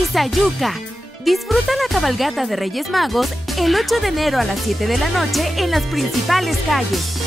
y Sayuca. Disfruta la cabalgata de Reyes Magos el 8 de enero a las 7 de la noche en las principales calles.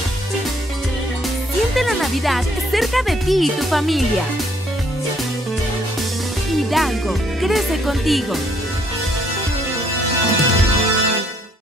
Siente la Navidad cerca de ti y tu familia. Hidalgo, crece contigo.